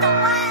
the one.